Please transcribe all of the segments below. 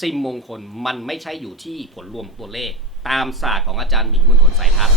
ซิมมงคลมันไม่ใช่อยู่ที่ผลรวมตัวเลข ตามศาสตร์ของอาจารย์หมิงมณฑลสายทัศน์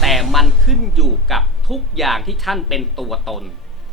แต่มันขึ้นอยู่กับทุกอย่างที่ท่านเป็นตัวตน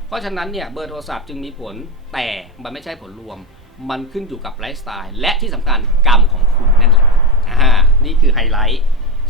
เพราะฉะนั้นเนี่ยเบอร์โทรศัพท์จึงมีผลแต่มันไม่ใช่ผลรวม มันขึ้นอยู่กับไลฟ์สไตล์และที่สำคัญกรรมของคุณนั่นแหละอ่านี่คือไฮไลท์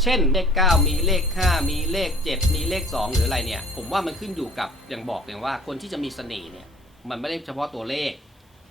เช่นเลข 9 มีเลข 5 มีเลข 7 มีเลข 2 หรืออะไรเนี่ย ผมว่ามันขึ้นอยู่กับอย่างบอกอย่างว่าคนที่จะมีเสน่ห์เนี่ย มันไม่ได้เฉพาะตัวเลข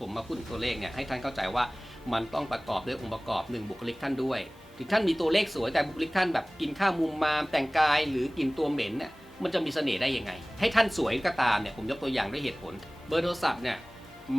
ผมมาพูดถึงตัวเลขเนี่ยให้ท่านเข้าใจว่า มันต้องประกอบด้วยองค์ประกอบหนึ่งบุคลิกท่านด้วยถึงท่านมีตัวเลขสวยแต่บุคลิกท่านแบบกินข้าวมุมมามแต่งกายหรือกินตัวเหม็นเนี่ยมันจะมีเสน่ห์ได้ยังไง ให้ท่านสวยก็ตามเนี่ยผมยกตัวอย่างด้วยเหตุผล เบอร์โทรศัพท์เนี่ย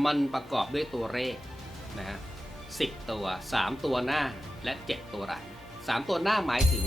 มันประกอบด้วยตัวเลขนะฮะสิตัว 3 ตัวหน้าและ 7 ตัวหลัง3 ตัวหน้าหมายถึง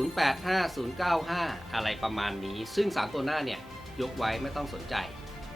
085 095 อะไรประมาณนี้ ซึ่ง 3 ตัวหน้าเนี่ยยกไว้ไม่ต้องสนใจ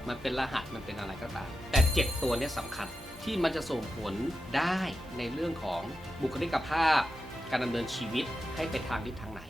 มันเป็นรหัสมันเป็นอะไรก็ตาม แต่ 7 ตัวเนี้สำคัญ ที่มันจะส่งผลได้ในเรื่องของบุคลิกภาพ การดำเนินชีวิตให้ไปทางทิศทางไหน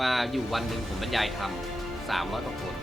มาอยู่วันหนึ่งผมบรรยายทำ300กว่าคน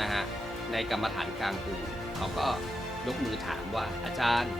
นะฮะในกรรมฐานกลางกรุงเขาก็ยกมือถามว่าอาจารย์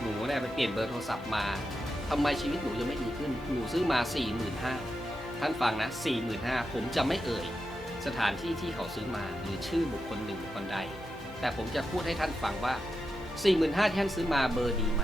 หนูเนี่ยไปเปลี่ยนเบอร์โทรศัพท์มาทำไมชีวิตหนูยังไม่ดีขึ้น หนูซื้อมา 45,000ท่านฟังนะ 45,000ผมจะไม่เอ่ย สถานที่ที่เขาซื้อมาหรือชื่อบุคคลหนึ่งบุคคลใด แต่ผมจะพูดให้ท่านฟังว่า 45,000ที่ท่านซื้อมาเบอร์ดีไหม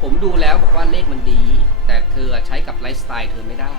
ผมดูแล้วบอกว่าเลขมันดี แต่เธอใช้กับไลฟ์สไตล์เธอไม่ได้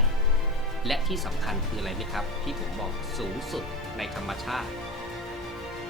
และที่สำคัญคืออะไรไหมครับ ที่ผมบอกสูงสุดในธรรมชาติ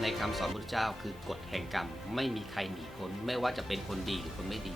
ในคำสอนพระเจ้าคือกฎแห่งกรรม ไม่มีใครหนีพ้นไม่ว่าจะเป็นคนดีหรือคนไม่ดี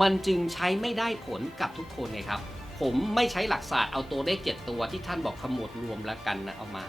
มันจึงใช้ไม่ได้ผลกับทุกคนไงครับ ผมไม่ใช้หลักศาสตร์เอาตัวเลขเจ็ดตัวที่ท่านบอกขมวดรวมแล้วกันนะเอามา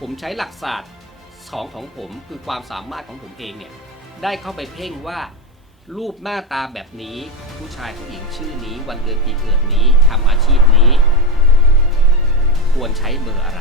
ผมใช้หลักศาสตร์สองของผมคือความสามารถของผมเองเนี่ย ได้เข้าไปเพ่งว่า รูปหน้าตาแบบนี้ ผู้ชายผู้หญิงชื่อนี้ วันเดือนปีเกิดนี้ทำอาชีพนี้ ควรใช้เบอร์อะไร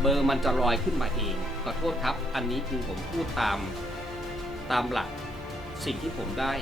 เบอร์มันจะลอยขึ้นมาเองขอโทษครับ อันนี้คือผมพูดตามตามหลัก สิ่งที่ผมได้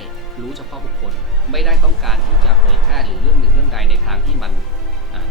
รู้เฉพาะบุคคล ไม่ได้ต้องการที่จะเผยแพร่หรือเรื่องหนึ่งเรื่องใดในทางที่มัน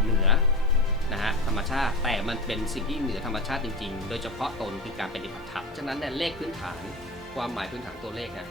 เหนือนะฮะธรรมชาติแต่มันเป็นสิ่งที่เหนือธรรมชาติจริงๆ โดยเฉพาะตนคือการปฏิบัติธรรมฉะนั้นเนี่ยเลขพื้นฐาน ความหมายพื้นฐานตัวเลขนะ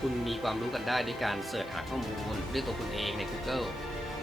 คุณมีความรู้กันได้ด้วยการเสิร์ชหาข้อมูลด้วยตัวคุณเองใน Google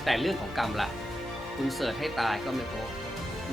แต่เรื่องของกรรมล่ะ คุณเสิร์ชให้ตายก็ไม่พบ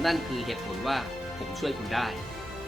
นั่นคือเหตุผลว่าผมช่วยคุณได้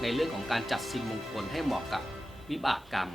ในเรื่องของการจัดสิ่งมงคลให้เหมาะกับวิบากกรรม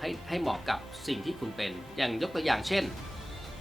ให้ให้เหมาะกับสิ่งที่คุณเป็น อย่างยกตัวอย่างเช่น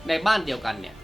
ในบ้านเดียวกันเนี่ย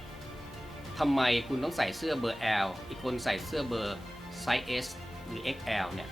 ทำไมคุณต้องใส่เสื้อเบอร์ L อีกคนใส่เสื้อเบอร์ไซส์ S หรือ XL เนี่ย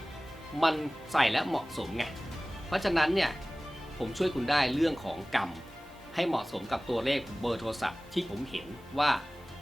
มันใส่แล้วเหมาะสมไง เพราะฉะนั้นเนี่ยผมช่วยคุณได้เรื่องของกรรมให้เหมาะสมกับตัวเลขเบอร์โทรศัพท์ที่ผมเห็นว่า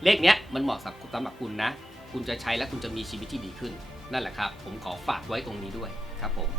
เลขเนี้ยมันเหมาะสำหรับคุณนะ คุณจะใช้และคุณจะมีชีวิตที่ดีขึ้น นั่นแหละครับ ผมขอฝากไว้ตรงนี้ด้วยครับผม